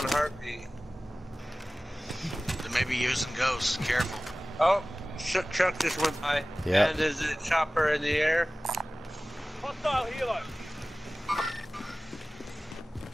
on heartbeat. They may be using ghosts. Careful. Oh, sh truck just went by. Yeah. And there's a chopper in the air. Hostile helo.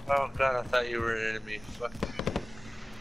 Oh god, I thought you were an enemy. Fuck.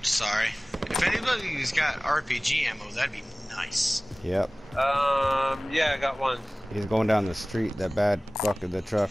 Sorry. If anybody's got RPG ammo, that'd be nice. Yep. Um, yeah, I got one. He's going down the street, that bad fuck of the truck.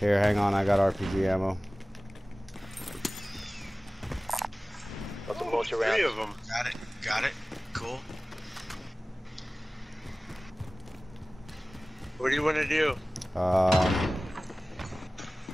Here, hang on, I got RPG ammo. Got some mortar Three of them. Got it. Got it. Cool. What do you want to do? Um,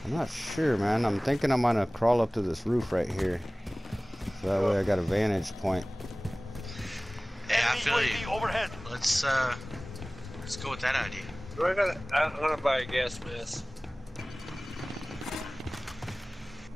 I'm not sure, man. I'm thinking I'm gonna crawl up to this roof right here. So that way I got a vantage point. Yeah, I feel UAV you. overhead. Let's uh, let's go with that idea. Do I gotta, I'm gonna buy a gas mask.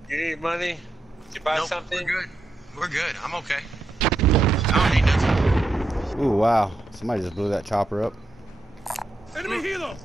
You need money? You buy nope, something? we're good. We're good. I'm okay. I don't need nothing. Ooh, wow. Somebody just blew that chopper up. Enemy helo.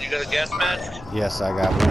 You got a gas mask? Yes, I got one.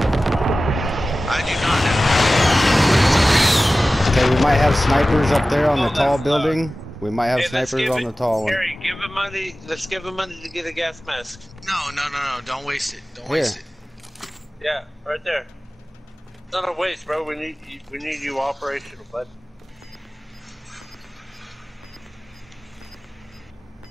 I do not have. Okay, we might have snipers up there on the Oh, tall that's building. We might have Hey, snipers on it- the tall one. Harry, give him money. Let's give him money to get a gas mask. No, no, no, no. Don't waste it. Don't Here. waste it. Yeah, right there. It's not a waste, bro. We need you, we need you operational, bud.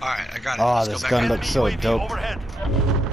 All right, I got it. Oh, Let's this gun looks so UAV dope. Overhead.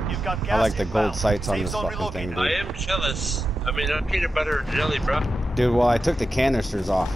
You've got I like the gold inbound. sights on this zone fucking thing, dude. I am jealous. I mean, I'm peanut butter and jelly, bro. Dude, well, I took the canisters off.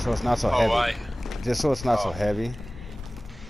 So it's not so Oh, heavy. why? Just so it's not so Oh. heavy.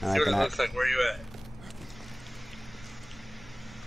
And I See what it looks like. Where you at?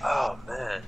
Oh man.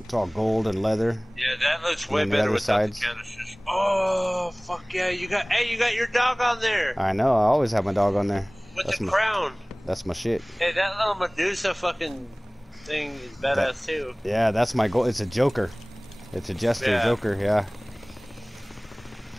it's all gold and leather. Yeah, that looks way And the better other without sides? the canisters. Oh fuck yeah! You got hey, you got your dog on there I know, I always have my dog on there. with That's the my- crown. That's my shit. Hey, that little Medusa fucking thing is badass too. Yeah, that's my goal. It's a Joker. It's a Jester Yeah. Joker, yeah.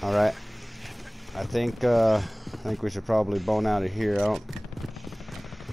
Alright. I think, uh, I think we should probably bone out of here. I don't,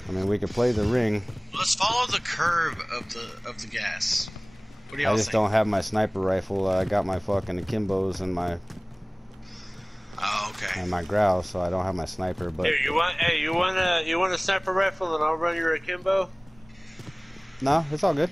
I mean, we could play the ring. Let's follow the curve of the of the gas. What do I y'all I just think? don't have my sniper rifle. Uh, I got my fucking Akimbos and my, okay. and my Grau, so I don't have my sniper, but hey, you want? Hey, you want a you want a sniper rifle and I'll run your akimbo? no, it's all good.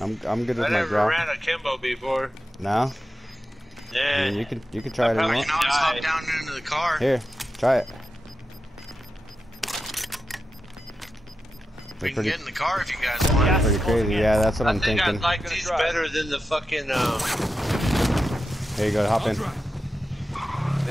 I'm, I'm good I with my never Grau. ran akimbo before. No? I Yeah. mean, you can, you can try it if you probably can always hop down into the car. Here, try it. we They're can pretty, get in the car if you guys want. Gas pretty crazy. Yeah, that's what I I'm think thinking. I'd like these better than the fucking. Um, There you go, hop in.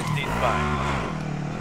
15 fine.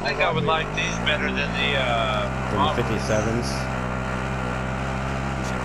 I think I would like these better than the. Uh, From the 57s.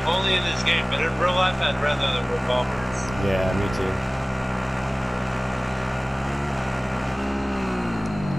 only in this game, but in real life, I'd rather the revolvers. Yeah, me too.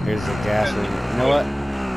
Here's the gas ring. You know what?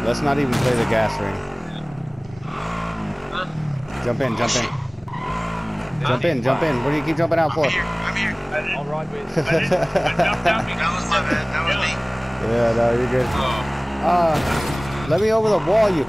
Let's not even play the gas ring. Jump in, jump in. Jump in, jump in. What do you keep jumping out for? I'm here. I'm here. I didn't, I'll ride with I I jumped out because That was my bad. That was me. Yeah, no, you're good. Uh, let me over the wall, you.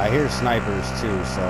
I hear snipers too, so.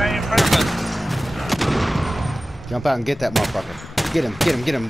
right in front of us. Jump out and get that motherfucker. Get him, get him, get him.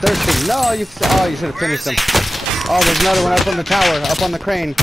Thirsty. No, you. Oh, you should have finished him. He? Oh, there's another one up on the tower, up on the crane.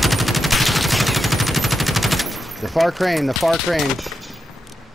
The far crane, the far crane.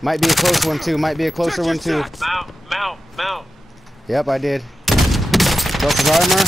Might be a close one too. Might be a closer one too. Mount, mount, mount. Yep, I did. Broke his armor.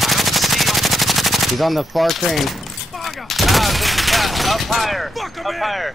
I don't see him. He's on the far crane. Ah, this is up higher, up higher.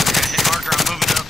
I got hit marker. I'm moving up.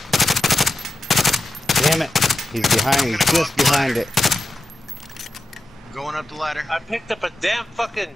Damn it. He's behind. He's just behind it. Going up the ladder. I picked up a damn fucking.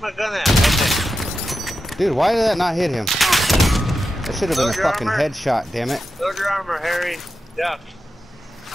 My gun at. Okay. Dude, why did that not hit him? That should have been a fucking armor. headshot, damn it. Load your armor, Harry. Duck.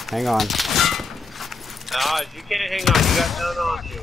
Hang on. No, you can't hang on. You got none on you.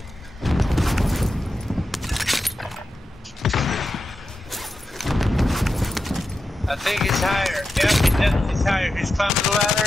I think he's higher. Yep, yep, he's higher. He's climbing the ladder.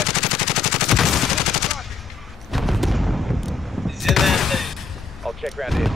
He's in that thing. I'll check round in.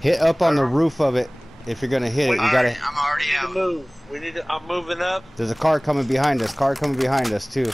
Hit up on the roof of it. If you're gonna hit it, you gotta. Alright, I'm already We need to out. move. We need to. I'm moving up. There's a car coming behind us. Car coming behind us too.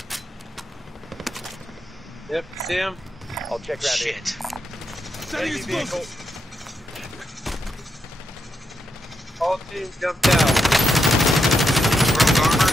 Yep, see him? I'll check round in. Shit. Enemy vehicle. All teams jump out. Broke armor.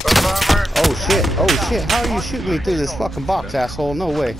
Broke armor. Oh shit! Oh shit! How are you shooting me through this fucking box, asshole? No way.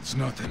It's nothing.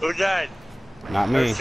Who died? Not me.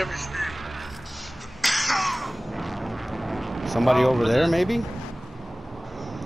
Somebody over there, maybe?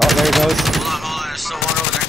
Oh, there he goes. Hold on, hold on. There's still over there.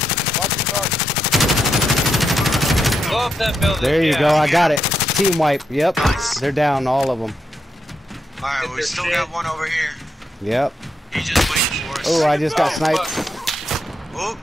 Go up that building. There you yeah. go. I got it. Team wipe. Yep. Nice. They're down, all of them. Alright, we still shit. got one over here. Yep. He's just waiting for us. Oh, I just got Oh, sniped. fuck. Oh,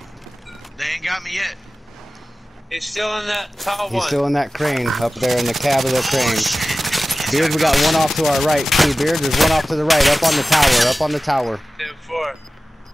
they ain't got me yet. He's still in that tall He's one. still in that crane up there in the cab of the Oh, crane. shit. Beard, we got one off to our right. too. Beard, there's one off to the right, up on the tower, up on the tower. Ten four.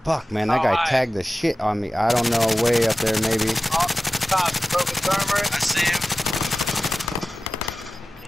Fuck, man, that Oh, guy I- tagged the shit on me. I don't know, way up there, maybe. Off top. Broke his armor. I see him.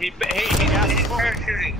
He, he, he, he's parachuting.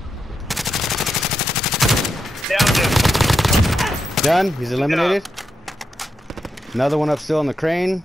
Down him. Done. He's eliminated. Another one up still in the crane.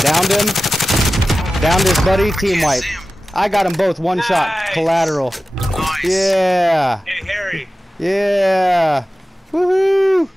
Downed him. Downed his buddy. Team Can't wipe. I got them both. One shot. Collateral. Nice. Yeah. Hey, Harry. Yeah. Woohoo.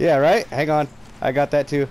Yeah, right? Hang on. I got that too.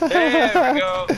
There we go.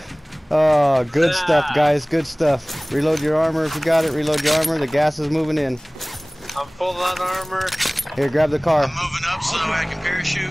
Oh, good stuff, Ah. guys. Good stuff. Reload your armor if you got it. Reload your armor. The gas is moving in. I'm full on armor. Here, grab the car. I'm moving up so I can parachute.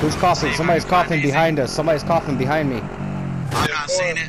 Who's coughing? Save Somebody's coughing behind us. Somebody's coughing behind me. I'm not seeing it.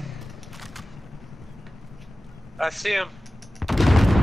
I see him.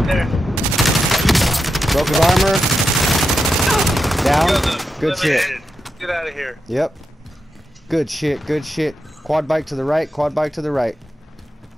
There. Broke his armor. Down. Good shit. Get out of here. Yep. Good shit. Good shit. Quad bike to the right. Quad bike to the right.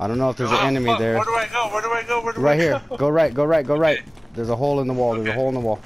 I don't know if there's Oh, an enemy fuck. there. Where do I go? Where do I go? Where do Right I here. go? Go right. Go right. Go right. There's a hole in the wall. There's a hole in the wall.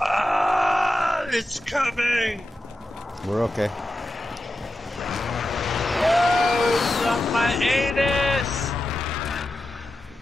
Ah, it's coming. We're okay. Oh, it's on my anus.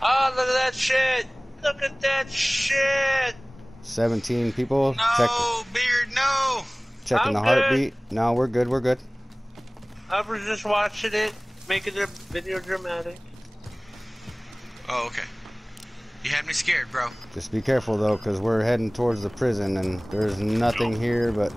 Oh, look at that shit. Look at that shit. 17 people. Check, No, beard, no. checking I'm the good. heartbeat. No, we're good. We're good. I was just watching it, making the video dramatic. Oh, okay. You had me scared, bro. Just be careful though, because we're heading towards the prison, and there's nothing here but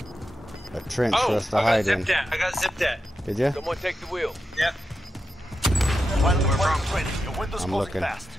a trench for Oh, us to I got hide in. zipped at. I got zipped at. Did you? Someone take the wheel. Yep. Final Where deployment from? ready. Your window's I'm closing looking. fast.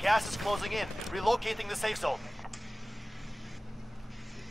Gas is closing in. Relocating the safe zone.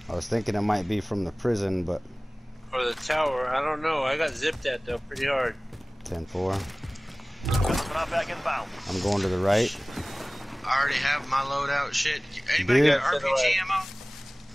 I was thinking it might be from the prison, but Or the tower. I don't know. I got zipped at though, pretty hard. 10-4. Customer back inbound. I'm going to the right. I already have my loadout. Shit. Anybody Beard? got RPG ammo?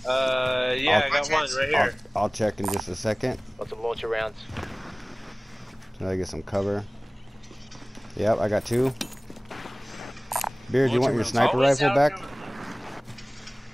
Uh, yeah, I'll- I got one right I'll. I'll check in just a second. Got some launcher rounds. Until I get some cover. Yep, I got two. Beard, you want your sniper rifle back?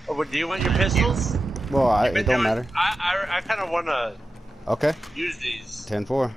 Oh, but do you want your pistols? Well, I, it don't matter. I, I, I kind of want to Okay, use these. 10-4.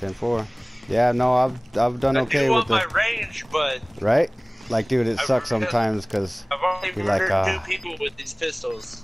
10-4. Yeah, no, I've I've done I okay do with want my range, but right. Like, dude, it I sucks sometimes because I've only Be like, uh, two people with these pistols.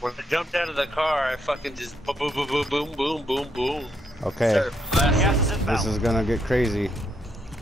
When I jumped out of the car, I fucking just boom, boom, boom, boom, boom, boom, boom, boom. okay, Started blasting. Gas is inbound. this is gonna get crazy.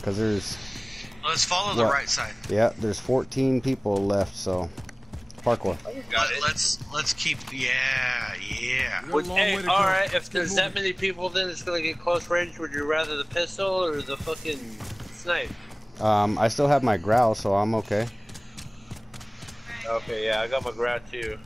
Cause there's Let's follow the What? right side. yeah, there's 14 people left. So parkour. Got Let, it. let's let's keep. Yeah, yeah. You're Would, a long hey, way all go. right, if Keep there's that moving. many people, then it's gonna get close range. Would you rather the pistol or the fucking snipe? Um, I still have my Grau, so I'm okay. Okay, yeah, I got my Grau too.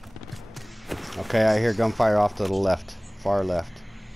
Okay, I hear gunfire off to the left, far left.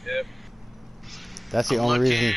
Yep. That's the I'm only looking. reason.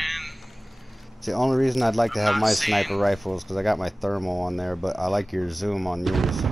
It's the only reason I'd like to have my sniper rifles because I got my thermal on there, but I like your zoom on yours.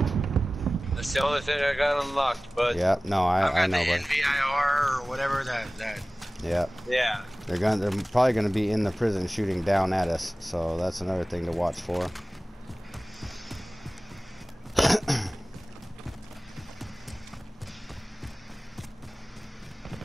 That's the only thing I got unlocked, but Yeah, no, I, I've I know, the but NVIR or whatever that that. yeah, yeah. they're gonna, they're probably gonna be in the prison shooting down at us, so that's another thing to watch for.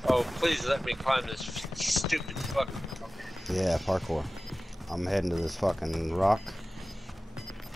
Oh, please let me climb this stupid fucking. Yeah, parkour. I'm heading to this fucking rock.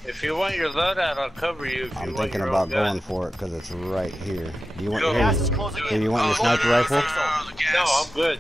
If you want your loadout, I'll cover you. If I'm want thinking about own gun. going for it because it's right here. Do you want Go. here, Gas is closing here, in. you want your Oh, no, sniper no, no, rifle? no, no, the gas. No, I'm good.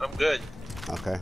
I'm good. Okay.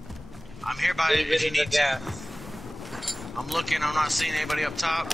I'm here by Leave if you in the need to. I'm looking. I'm not seeing anybody up top.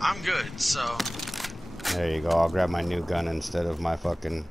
I'm good. So There you go. I'll grab my new gun instead of my fucking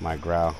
my Grau.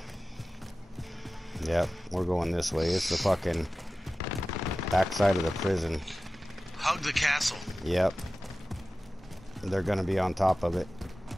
Yep, we're going this way. It's the fucking backside of the prison. hug the castle. Yep. They're gonna be on top of it,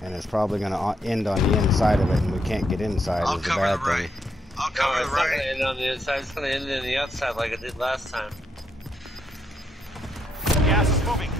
and it's probably gonna uh, end on the inside of it, and we can't get inside. I'll is the cover bad the right. thing. I'll No, cover it's the not gonna right. end on the inside. It's gonna end on the outside like it did last time. Gas is moving.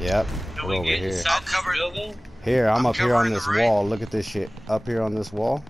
Yep, Can we're we over get here. I'll this cover it. building? Here, I'm, I'm up here on this right. wall. Look at this shit. Up here on this wall.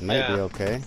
Might be okay.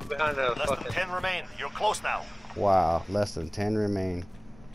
I'm behind a Less than 10 remain. You're close now. Wow, less than 10 remain.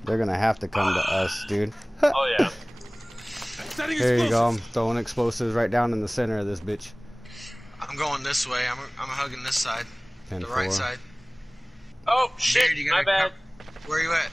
They're gonna have to come to us, dude. Oh yeah. Here you go. I'm throwing explosives right down in the center of this bitch. I'm going this way. I'm I'm hugging this side, 10 the right side. Oh shit! Jared, you My gotta bad. co- Where you at?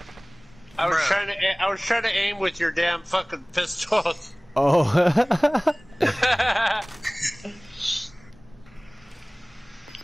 I was Bruh. trying to. a- I was trying to aim with your damn fucking pistol. Oh.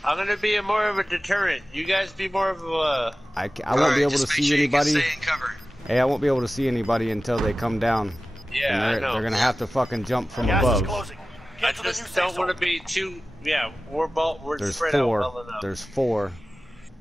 I'm gonna be a more of a deterrent. You guys be more of a. Uh, I, ca- I won't be able to see sure anybody. Stay in cover. Hey, I won't be able to see anybody until they come down. Yeah, they're, know. they're gonna have to fucking jump from Gas is above. closing. I Get to the new just don't zone. want to be too. Yeah, we're both we're There's spread out well four. enough. There's four.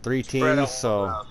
Three teams, so enough.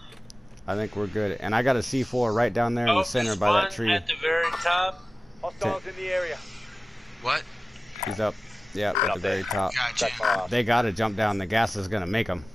I think we're good. And I got a C4 right down there in Oh, the center by that tree. At the very top. Hostiles in the area. What? He's up. Yep, at the very top. Gotcha. They gotta jump down. The gas is gonna make them.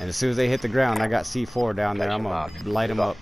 And as soon as they hit the ground, I got C4 down there. I'm gonna light them up.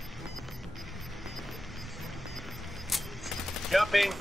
Jumping.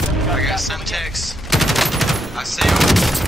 I got some Semtex. I see him.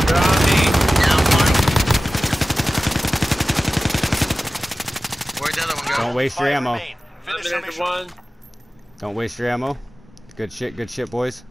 They're on me. Down one. Where'd the other one go? Don't waste your ammo. Finish your Limited to mission. one. Don't waste your ammo. Good shit. Good shit, boys.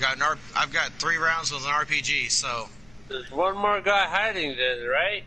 I've got an R- I've got three rounds with an RPG, so There's one more guy hiding then, right?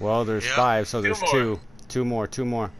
Well, there's Yep. five, so there's Two more. two. Two more. Two more.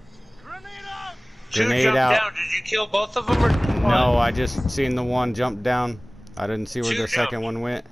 Two Grenade jumped out. down. Did you kill both of them or one? No, I just seen the one jump down. I didn't see where Two the second jumped. one went.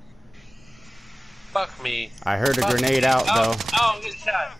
Fuck me. I heard a grenade me. out oh, though. Oh, good shot.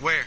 where?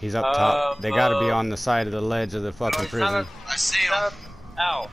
He's up top. Um, they gotta be uh, on the side of the ledge of the fucking it's not prison. I see him. a. Ow.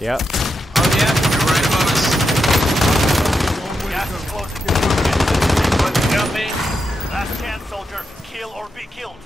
Yep. Oh yeah. They're right above us. Gas is closing. One jumping. Last chance, soldier. Kill or be killed.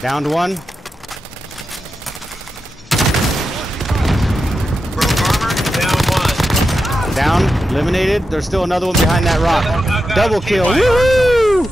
Downed one. Broke armor. Down one. Down. Eliminated. There's still another one behind that rock. Another one. I got Double kill. team Woo!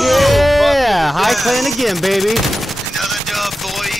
Yeah. High clan again, baby.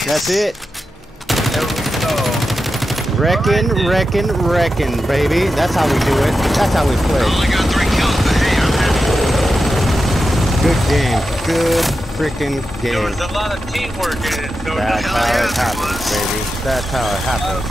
Another dub, boys. That's it. There we go. Wrecking, wrecking, wrecking, baby. That's how we do it. That's how we I play. only got three kills, but hey, I'm happy. Good game. Good freaking game. There was a lot of teamwork in it. So That's Hell how it there happens, was. baby. That's how it happens.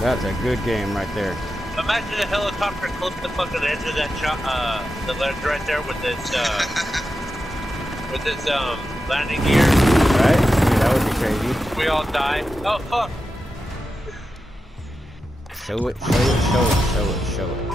That's a good game right there. Imagine a helicopter clipped the fucking edge of that shot, uh, the ledge right there with its, uh, with its, um, landing gear. Right? Yeah, that would be crazy. We all die. Oh, fuck. Show it, show it, show it, show it, show it.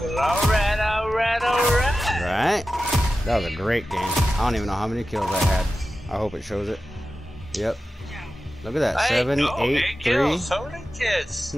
Well, alright, alright, alright. Right? That was a great game. I don't even know how many kills I had. I hope it shows it. Yep. Look at that. Hey, Seven, no, eight, eight three. kills. Holy kids.